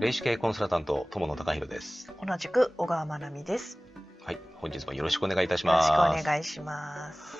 霊視系コンサルタント友野隆弘です。同じく小川真奈美です。はい本日もよろしくお願いいたしよろしますくお願いします。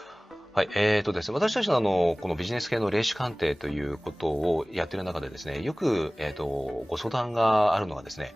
はいえーとですね私たちのあのこのビジネス系の霊視鑑定ということをやっている中でですねよく、えー、とご相談があるのがですね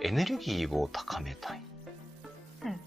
エネルギーを高めたい、うん。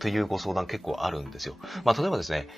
というご相談結構あるんですよ、まあ、例えばですね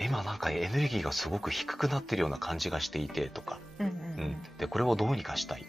今なんかエネルギーがすごく低くなってるような感じがしていてとか、うんううん。ん、でこれをどうにかしたい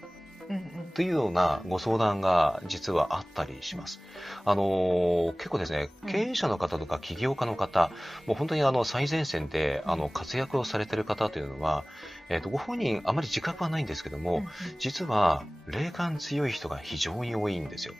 というようなご相談が実はあったりします。あのー結構ですね、うん。経営者の方とか起業家の方、もう本当にあの最前線であの活躍をされている方というのは、えっ、と、ご本人あまり自覚はないんですけども、うん実は霊感強い人が非常に多いんですよ。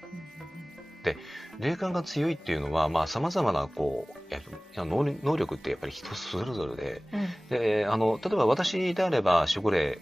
霊感が強いっていうのは、まあ、様々な、こう、えっと能力ってやっぱり人それぞれで、うんうん。で、あの、例えば私であれば守護霊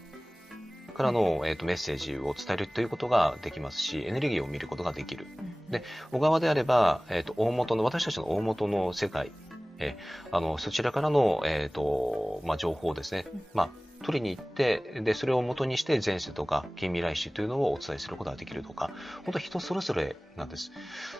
からの、えっとメッセージを伝えるということができますし、エネルギーを見ることができる。うんで小川であれば、えっと大元の、私たちの大元の世界、えあの、そちらからの、えっと、まあ、情報をですねうん、まあ、取りに行って、で、それを元にして前世とか近未来史というのをお伝えすることができるとか、本当人それぞれなんです。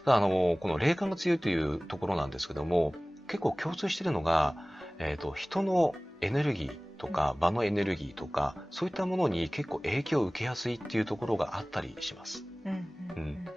あの、この霊感が強いというところなんですけども、結構共通しているのが、えっ、と、人のエネルギーとか、場のエネルギーとか、そういったものに結構影響を受けやすいっていうところがあったりします。うんうんうん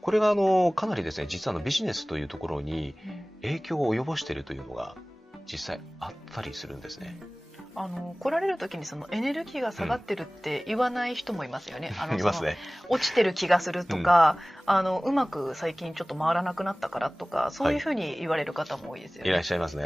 これがあの、かなりですね、実はあのビジネスというところに影響を及ぼしているというのが実際あったりするんですね。あの来られる時にそのエネルギーが下がってるって言わない人もいますよね。あのいますね。落ちてる気がするとか、あのうまく最近ちょっと回らなくなったからとか、そういうふうに言われる方も多いですよね。いらっしゃいますね。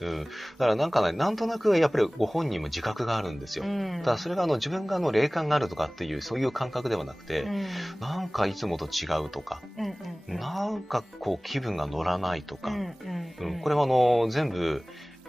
うん。だからなんかね、なんとなくやっぱりご本人も自覚があるんですよ。うんただそれがあの自分があの霊感があるとかっていうそういう感覚ではなくて、うんなんかいつもと違うとか、うんうんうんなんかこう気分が乗らないとか、うんうんうんうんこれはあの全部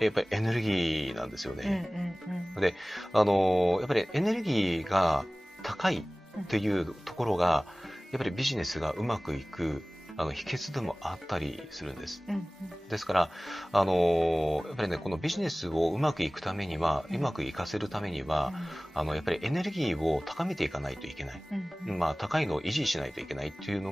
やっぱりエネルギーなんですようんうんね。うんで、あのやっぱりエネルギーが高いっていうところが、やっぱりビジネスがうまくいくあの秘訣でもあったりするんです。うんうんですから、あのやっぱりね、このビジネスをうまくいくためには、うんうまくいかせるためには、あの、やっぱりエネルギーを高めていかないといけない。うんうんまあ、高いのを維持しないといけないっていうの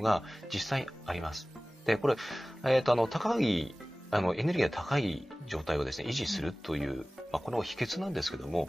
が実際あります。で、これ、えっ、と、あの、高い、あの、エネルギーが高い状態をですね、維持するという、まあ、この秘訣なんですけども、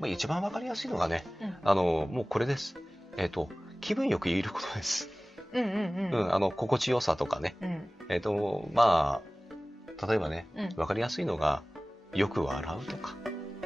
まあ、一番わかりやすいのがね、うんあの、もうこれです。えっ、と、気分よくいることです。うんうんうんうん、あの、心地よさとかね。うんえっ、と、まあ、例えばね、うんわかりやすいのが、よく笑うとか。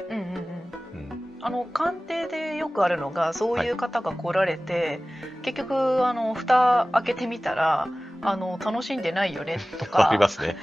うんうんうんうん。あの鑑定でよくあるのがそういう方が来られて、結局あの蓋開けてみたらあの楽しんでないよねとか。ありますね。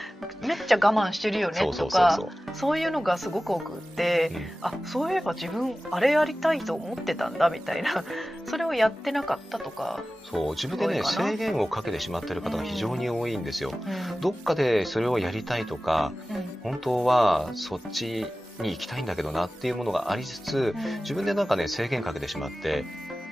めっちゃ我慢してるよねとか。うそういうのがすごく多くって、あそういえば自分あれやりたいと思ってたんだみたいな。それをやってなかったとか、そう、自分でね、制限をかけてしまっている方が非常に多いんですよ。うん。どっかでそれをやりたいとか、うん。本当はそっちに行きたいんだけどなっていうものがありつつ、うん。自分でなんかね、制限かけてしまって、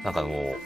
なんかもう、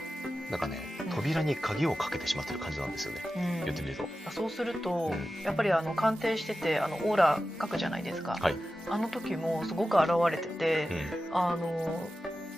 なんかねうん、扉に鍵をかけてしまってる感じなんですよね。うん言ってみると。そうすると、うんやっぱりあの鑑定しててあのオーラ書くじゃないですか、はい。あの時もすごく現れてて、うん。あの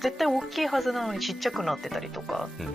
絶対大きいはずなのにちっちゃくなってたりとかうん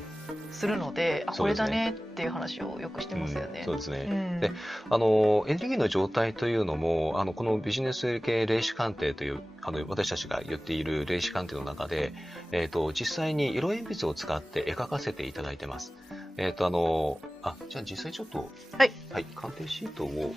するので、うですねこれだねっていう話をよくしてますよね。うんそうですね。うんであのエネルギーの状態というのもあのこのビジネス系霊視鑑定というあの私たちが言っている霊視鑑定の中で、えー、と実際に色鉛筆を使って絵描かせていただいてます。えっ、とあのあじゃあ実際ちょっとはい、はい、鑑定シートを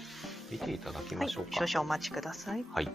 見ていただきはい、ましょうか。少々お待ちください。はい。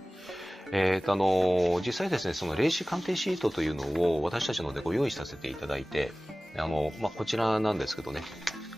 えーとあの実際ですね、その霊視鑑定シートというのを私たちのでご用意させていただいて、あのまあ、こちらなんですけどね、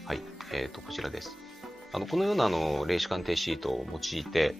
はい、えー、とこちらです。あのこのようなあの霊視鑑定シートを用いて、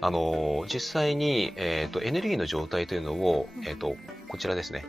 あの実際に、えー、とエネルギーの状態というのを、えー、とこちらですね、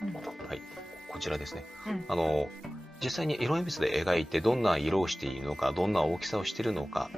うんはい、こちらですね。うんあの実際に色鉛筆で描いてどんな色をしているのか、どんな大きさをしているのか、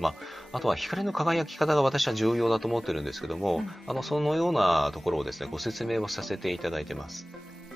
まあ、あとは光の輝き方が私は重要だと思ってるんですけども、うんあのそのようなところをですねご説明をさせていただいてます。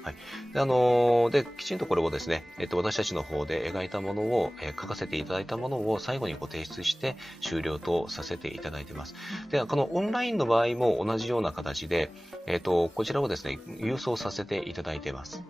はい、であのできちんとこれをですね、えっと、私たちの方で描いたものを、えー書かせていただいたものを最後にご提出して終了とさせていただいてます。でこのオンラインの場合も同じような形で、えっと、こちらをですね郵送させていただいてます。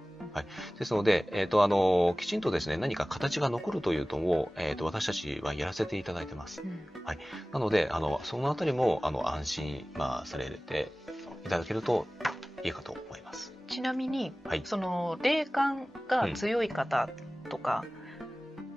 ですので、えっ、と、あの、きちんとですね、何か形が残るというとも、えっ、と、私たちはやらせていただいてます。うんなので、あの、そのあたりも、あの、安心、まあ、されていただけるといいかと思います。ちなみにはい。その霊感が強い方とか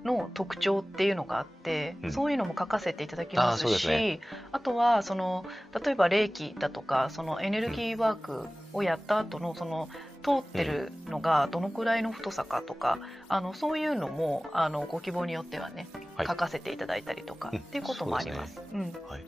の特徴っていうのがあって、うんそういうのも書かせていただきますしねあとはその例えば霊気だとかそのエネルギーワークをやった後のその通ってるのがどのくらいの太さかとか、あのそういうのもあのご希望によってはね、はい書かせていただいたりとかうんっていうこともあります。うんはい。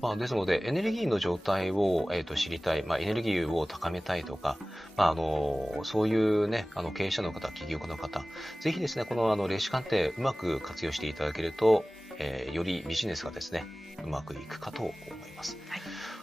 まあ、ですので、エネルギーの状態を、えー、と知りたい、まあ、エネルギーを高めたいとか、まあ、あの、そういうね、あの、経営者の方、企業家の方、ぜひですね、この、あの、霊視鑑定、うまく活用していただけると、えーよりビジネスがですね、うまくいくかと思います。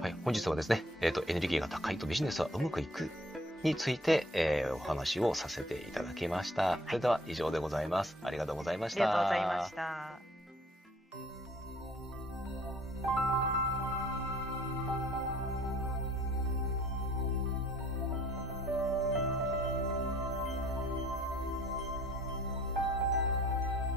はい。本日はですね、えっ、と、エネルギーが高いとビジネスはうまくいくについて、えーお話をさせていただきました。それでは以上でございます。ありがとうございまありした。がとうございました。